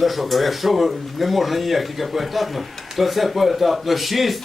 За що кажу, якщо не можна ніяк тільки поетапно, то це поетапно 6,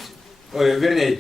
ой, вірні,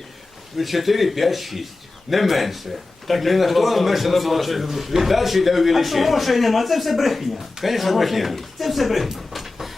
4, 5, 6. Не менше. Так, Ні на хто менше на не. І далі йде увеличення. грошей нема, це все брехня. Звісно, брехня. Це все брехня.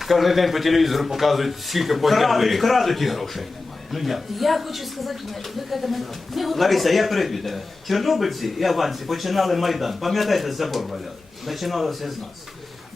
Кожен день по телевізору показують, скільки Крадуть, подняли. крадуть і грошей немає. Ну як? Я хочу сказати, ви кажете, ми готові. Лариса, я переб'ю тебе. Чорнобильці і аванці починали Майдан. Пам'ятаєте, забор валяв? Починалося з нас.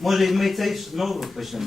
Може, і ми цей знову почнемо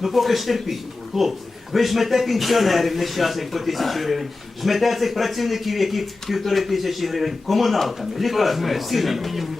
Ну поки ж терпіть, хлопці. Ви жмете пенсіонерів нещасних по тисячі гривень, жмете цих працівників, які півтори тисячі гривень, комуналками, лікарнями, всі.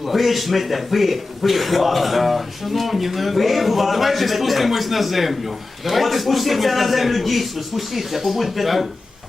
Ви жмете, ви, ви, влада. Шановні, ну, Ви, влада, давайте живете. спустимось на землю. От спустіться на землю дійсно, спустіться, побудьте Так. тут.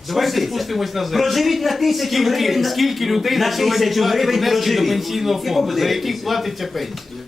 Давайте Спустіться. спустимось на землю. Проживіть на тисячу Скільки, гривень. скільки людей на на сьогодні тисячу гривень внески до проживіть. пенсійного І фонду, за побудете. яких платиться пенсія?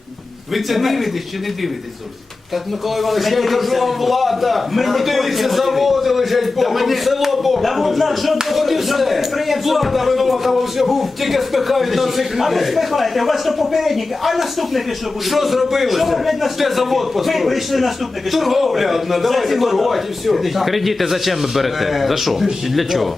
Ви це дивитесь чи не дивитесь зовсім? Так, Микола Іванович, я кажу вам влада. Ми не Дивіться, заводи лежать боком, мене- село боком. Та жодного- От і жодного все. підприємства Влада винувата во всьому, тільки спихають на цих А ви людей. спихаєте, у вас то попередники, а наступники що будуть? Що зробили Що це? роблять наступники? Де завод Ви прийшли наступники. що Торговля одна, За давайте ці года. торгувати і все. Кредити зачем ви берете? За що? І для чого?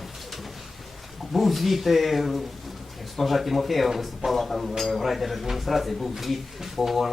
Був звіт, е, госпожа Тимофеєва виступала там е, в райдержадміністрації, був звіт по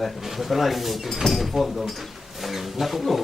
е, виконанню пенсійним фондом е, на ну,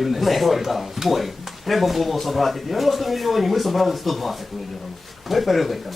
внески, да, зборів. Треба було собрати 90 мільйонів, ми собрали 120 мільйонів. Ми перевиконали.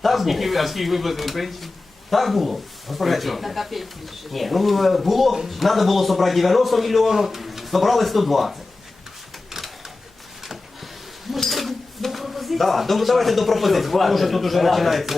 Так було. Скільки, а скільки виплатили пенсії? Так було. Ні, ну було, треба було собрати 90 мільйонів, собрали 120. Може, до пропозиції? Да, до- давайте до пропозиції, тому що тут вже починається.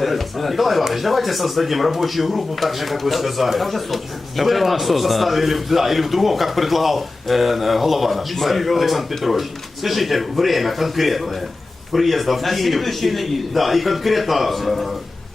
Николай Иванович, давайте создадим рабочую группу, так же, как вы сказали. Там вже сотні. И в Уже у этом нас создано. составе, или, да, или в другом, как предлагал э, голова наш, мэр Александр Петрович. Скажите, время конкретное приезда в На Киев. следующей и- неделе. Да, и конкретно э,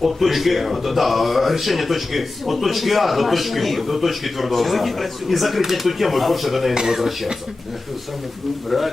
от точки, да, решение точки, от точки А до точки, до точки твердого Сьогодні знания. працюємо. И закрыть эту тему и больше до нее не возвращаться.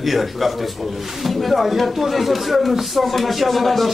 Игорь, как ты смотришь? Да, я тоже за це ну, з самого начала надо,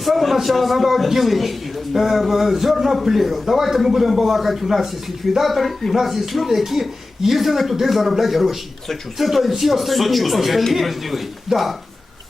з самого начала надо відділити е, зерноплівел. Давайте ми будемо балакати, у нас є ліквідатори, і у нас є люди, які їздили туди заробляти гроші. Це то і всі остальні. Сочувствую. остальні Розділити. да.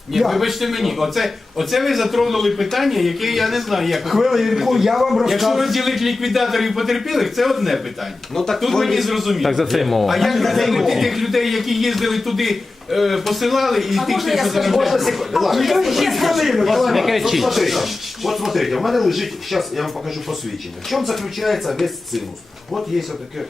Ні, Я. вибачте мені, оце, оце ви затронули питання, яке я не знаю, як. хвилин Хвилинку, я вам Якщо розкажу. розділити ліквідаторів і потерпілих, це одне питання. Ну, так Тут вони- мені зрозуміло. Так за це й мова. А як розділити тих людей, які їздили туди, е, посилали, і А тих, можна що я скажу? заробляли? Можно секунду? Ладно. Ну, шість хвилин, Не кричіть. Смотрите, вот смотрите, у мене лежить, сейчас я вам покажу посвідчення. В чому заключається весь цимус? Вот есть вот таке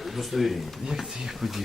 удостоверение.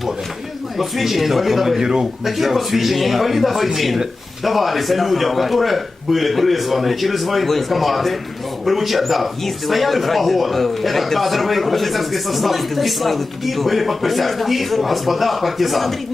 Вот оно. Посвідчення інваліда війни. Такі посвідчення інваліда війни давалися людям, которые были призваны через военкоматы, приуча, да, стояли в погонах. Это кадровый офицерский состав. И были подписаны. И господа партизаны.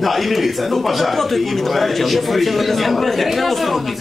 Да, и милиция. Ну, пожалуйста. И, э, еще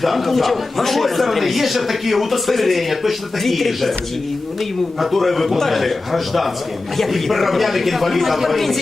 да, да. С другой стороны, есть же такие удостоверения, точно такие же, которые выполняли гражданские и приравняли к инвалидам войны.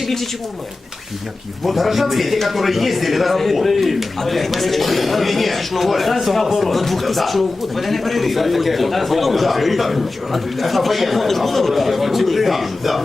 Вот гражданские, те, которые ездили на работу. Или нет, Оля? Да. Вони не перевірили. Да, ну так. Это военное. Да, да.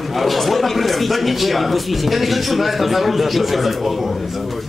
Вот, например, донечан. Я не хочу на этом народе ничего сказать плохого.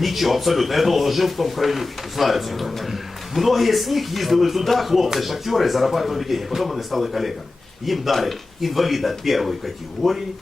Ничего, абсолютно. Я долго жил в том краю, знаю цього. Многие з них їздили туди, хлопці, шахтери, зарабатывали деньги. Потім вони стали колегами. Їм дали інваліда першої категорії,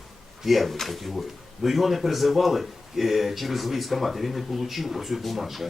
першої категорії. Но його не призивали е, через військомат, і він не отримав оцю бумажку.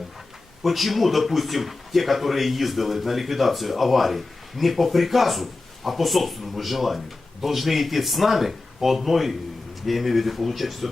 Почему, допустим, те, которые ездили на ликвидацию аварий, не по приказу, а по собственному желанию, должны идти с нами по одной, я имею в виду, получать все,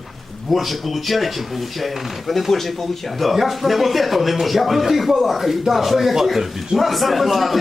больше получает, чем получаем мы. Вони більше получають. Да. Я ж про Я тих- вот этого не можу Я про понять. тих балакаю, да, що яких нас Зарплати.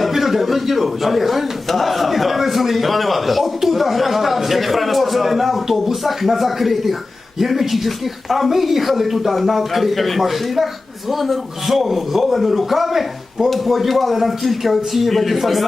Нас сюди привезли, Іван Іванович. оттуда Я гражданських неправильно привозили сказав. на автобусах, на закритих герметичних, а ми їхали туди на відкритих машинах, З голими руками. зону з голими руками, по- подівали нам тільки оці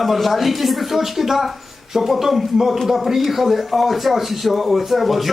мордалі, ці ліпісточки, да, що потім ми туди приїхали, а оця ось сьо- оце, оце,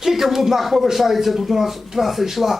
тільки в Лубнах повишається, тут у нас траса йшла,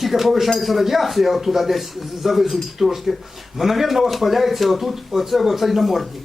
тільки повишається радіація, от туди десь завезуть трошки, мгновенно воспаляється отут, оце, оцей намордник.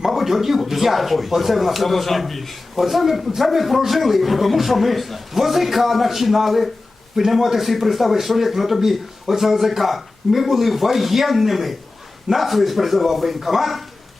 Мабуть, годів 5. Оце в нас. Оце ми, це ми прожили, тому що ми возика починали. Ви не можете собі представити, що як на тобі оце возика. Ми були воєнними. Нас весь призивав воєнкомат,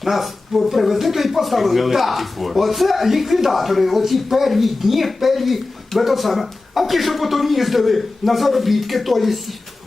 нас привезли то і поставили. Так, оце ліквідатори, оці перві дні, перві, то саме. А ті, що потім їздили на заробітки, то є,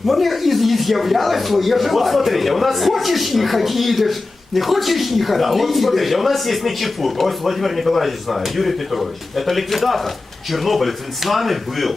вони і з'являли своє желання. смотрите, у нас- Хочеш їхати, їдеш. Не хочеш їхати, Да, не вот їдеш. смотрите, у нас есть Нечепурка, вот Владимир Николаевич знает, Юрий Петрович. Это ликвидатор, чернобылец, он с нами был.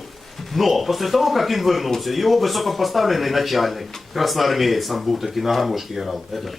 Но после того, как он вернулся, его высокопоставленный начальник, красноармеец, там был таки на гармошке играл, это,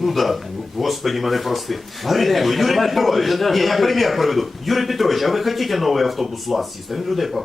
ну да, ну, господи, мене прости. Говорит ему, Юрий Петрович, не, я пример приведу. Юрий Петрович, а ви хотите новий автобус ЛАЗ сісти? Він людей по...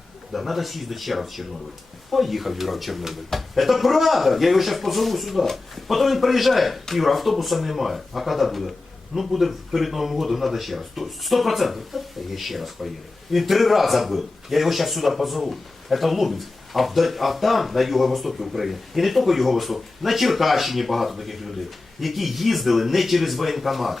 Да, надо съездить ще раз в Чорнобиль. Поїхав Юра в Чорнобиль. Это правда, я його зараз позову сюди. Потім він приїжджає, Юра, автобуса немає. А коли буде? Ну буде перед Новим годом, треба ще раз. Сто процентів. Я ще раз поїду. Він три рази був. Я його зараз сюди позову. Это Лубенськ. А, в- а там, на юго-востокі України, і не тільки юго-восток, на Черкащині багато таких людей, які їздили не через воєнкомати,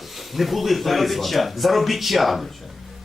не були призвані. Заробітчани.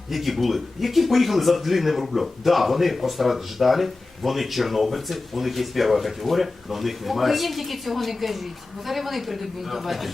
Які були, які поїхали за длинним рублем. Да, вони постраждали, вони чорнобильці, у них є перша категорія, але у них немає. Україн тільки цього не кажіть, бо зараз вони прийдуть бунтувати.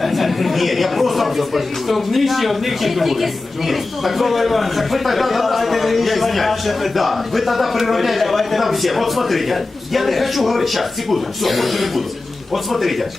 Ні, я просто Одних і одних і Тільки других. Ні, так ви, так ви тогда, я извиняюсь, да, вы тогда приравняете нам всем. Вот смотрите, я не хочу говорить, сейчас, секунду, все, больше не буду. Вот смотрите,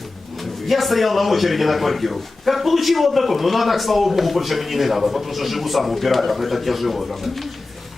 я стоял на очереди на квартиру. Как получил однокомнатную, ну она, к слава богу, больше мне не надо, потому что живу сам, убираю, там, это тяжело. Там.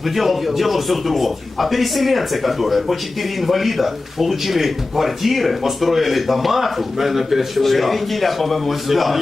Но дело, дело все в другом. А переселенцы, которые по 4 инвалида получили квартиры, построили дома тут, У мене на 5 чоловік. Неділя повивозили, Да.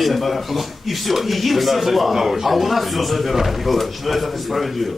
И все, и им все благо, а у нас все забирают. Николаевич, ну это несправедливо.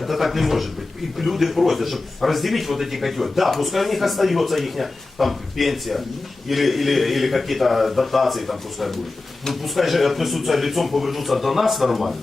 Это так не может быть. И люди просят, чтобы разделить вот эти котелки. Да, пускай у них остается их там пенсия или, или, или какие-то дотации там пускай будут. Ну пускай же отнесутся лицом, повернутся до нас нормально.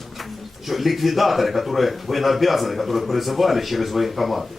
Что, ликвидаторы, которые военнообязаны, которые призывали через военкоматы.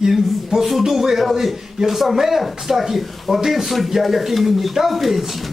І по суду виграли. І сам мене, кстати, один суддя, який мені дав пенсію,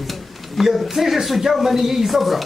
і от цей же суддя в мене її забрав.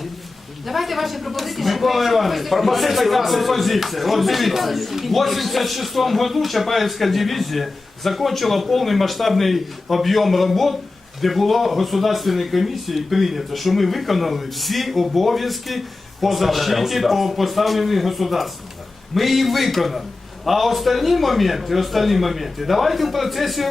Давайте ваші пропозиції. Микола Иванович, Пропозиция такая ваша. пропозиция. Вот видите, в 86 году Чапаевская дивизия закончила полный масштабный об'єм робот, де було государственною комісією прийнято, що ми виконали всі обов'язки по защиті, по поставленій государством. Ми її виконали. А остальні моменти, остальні моменти, давайте в процесі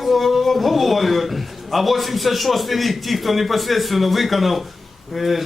обговорювати. А 86 рік ті, хто непосредственно виконав е,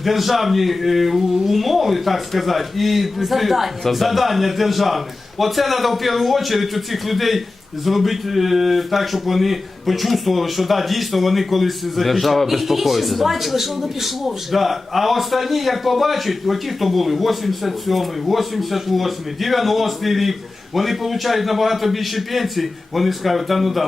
державні е, умови, так сказати, і Завдання. завдання державне. Оце треба в першу чергу у цих людей зробити е, так, щоб вони почувствували, що да, дійсно вони колись захищали. Держава І безпокоїться. бачили, що воно пішло вже. Да. А останні, як побачать, оті, хто були 87-й, 88-й, 90-й рік, вони отримують набагато більше пенсій, вони скажуть, та ну да,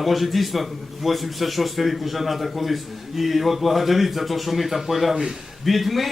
може дійсно 86-й рік вже треба колись і от благодарити за те, що ми там полягли. Від ми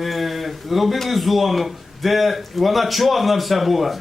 е, робили зону, де вона чорна вся була.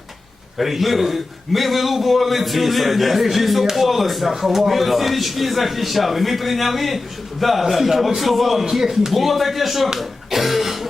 Ми, ми вирубували цю Ліс, лі- радянський. ліс- лісополоси. Да, ховали. Ми оці річки захищали. Ми прийняли, да, да, да, оцю зону. Було таке, що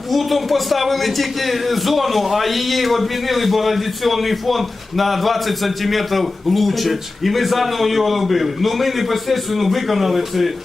е, поставили тільки зону, а її відмінили, бо радіаційний фон на 20 сантиметрів лучше. І ми заново його робили. Ну ми непосередньо виконали цей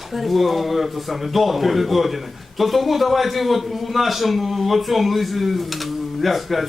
долг перед То тому давайте от у нашому цьому як сказати,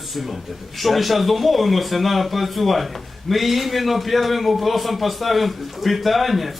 що ми зараз домовимося на працювання. Ми іменно першим вопросом поставимо питання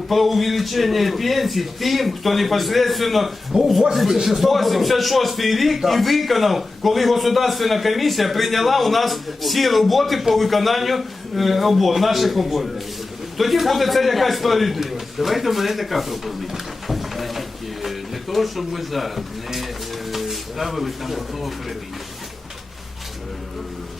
про увеличення пенсій тим, хто непосредственно Був 86 году. 86 рік і виконав, коли государственна комісія прийняла у нас всі роботи по виконанню е, наших обов'язків. Тоді буде це якась справедливість. Давайте в мене така пропозиція. Значить, е, для того, щоб ми зараз не е, ставили там одного перевірку,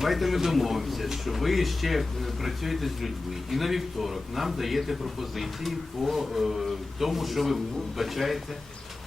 давайте ми домовимося, що ви ще е, працюєте з людьми і на вівторок нам даєте пропозиції по е, тому, що ви вбачаєте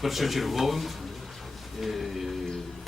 першочерговим е,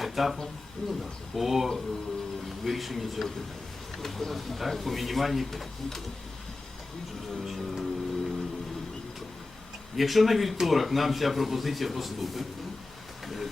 етапом по е, вирішенню цього питання. Так, по мінімальній пенсії. Е, Якщо на вівторок нам ця пропозиція поступить,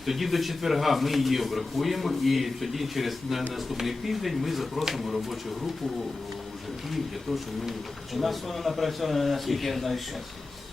Тоді до четверга ми її обрахуємо і тоді через на наступний тиждень ми запросимо робочу групу вже в Київ для того, щоб ми У нас воно напрацьоване, наскільки я знаю, зараз.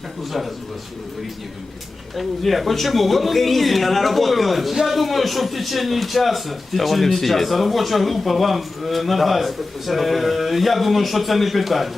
так ну, зараз у вас різні думки. Ні, почему? Воно Думки різні, ні, а на роботу- Микола Я думаю, що в течение часу, в Та вони течение всі часу робоча група вам е, надасть. Е, я думаю, що це не питання.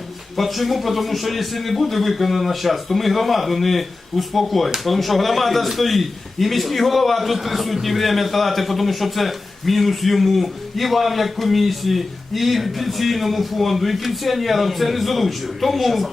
Чому? Тому що якщо не буде виконано зараз, то ми громаду не успокоїмо. Тому що громада стоїть. І міський голова тут присутній время тратить, тому що це мінус йому, і вам як комісії, і пенсійному фонду, і пенсіонерам це незручно. Тому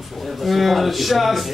зараз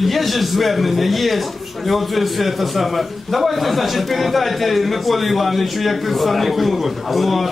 є же звернення, є. І от це саме. Давайте, значить, передайте Миколі Івановичу як представнику. От.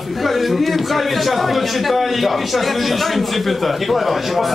І хай він час прочитає, і ми зараз вирішуємо ці питання.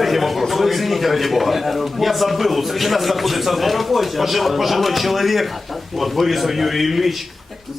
Последний вопрос. Вы извините, ради бога. Я забыл, среди нас находится пожил- пожилой человек, вот Борис Юрій Ильич,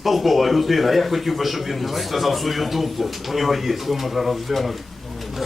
толкова людина. Я хотів би, щоб він сказав свою думку. У нього є. Може розглянути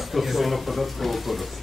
стосовно податкового кодексу.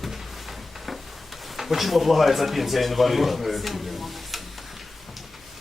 Почему облагається пенсія інваліда?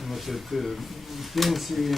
Значить, е, пенсії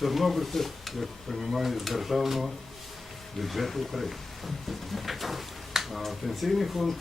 чорнобильців, як розумію, з державного бюджету України. Пенсійний фонд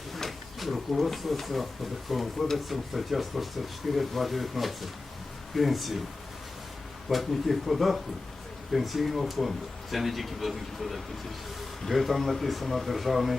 руководствується податковим кодексом стаття 164 219. Пенсії платників податку пенсійного фонду. Це не тільки платники податків, це все. Де там написано державний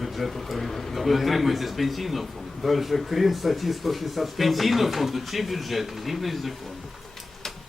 бюджет України. Ви отримуєте з пенсійного фонду. Далі, крім статті З 165 пенсійного фонду чи бюджету, згідно із законом.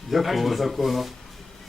якого Так, закону?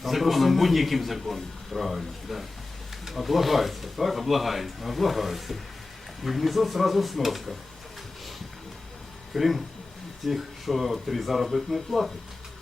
Там просто Законом, не- будь-яким законом. Правильно. Да. Облагается, так? Облагають. Облагается. И внизу сразу сноска. Крім тих, що три заробітні плати,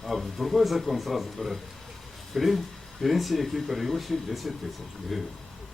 а в другой закон сразу бере, крім пенсії, які перевищують 10 тисяч гривень.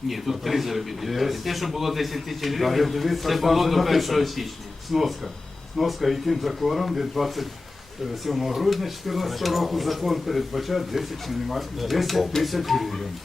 Ні, тут три заробітні плати. Те, що було 10 тисяч гривень, дивіться, це було до 1 січня. Сноска. Сноска, яким законом від 27 грудня 2014 року закон передбачає 10, тисяч гривень.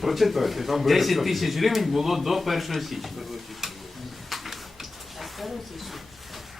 Прочитайте, там 10 тисяч гривень було до 1 січня.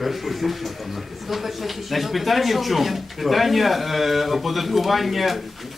1 січня там написано. До першого січня. Значить, питання в чому? Питання е, оподаткування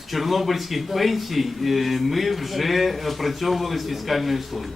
чорнобильських пенсій е, ми вже опрацьовували з фіскальною службою.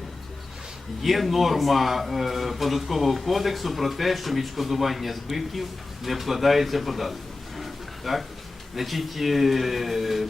Є норма е, податкового кодексу про те, що відшкодування збитків не вкладається податком. Так? Значить, е,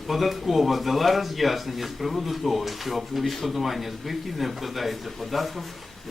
податкова дала роз'яснення з приводу того, що відшкодування збитків не вкладається податком.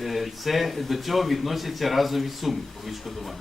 Е, Це до цього відносяться разові суми по відшкодуванню.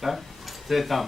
Так? Це там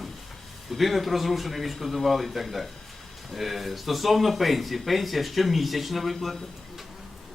будинок розрушений відшкодували і так далі. Е, Стосовно пенсії, пенсія щомісячна виплата,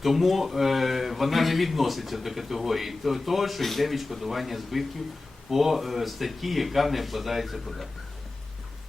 тому е, вона не відноситься до категорії того, що йде відшкодування збитків по статті, яка не вкладається податок.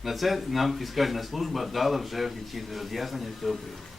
На це нам фіскальна служба дала вже офіційне роз'яснення цього приводу.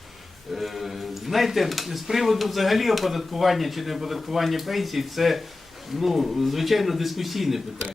Е, Знаєте, з приводу взагалі оподаткування чи не оподаткування пенсій, це ну, звичайно дискусійне питання.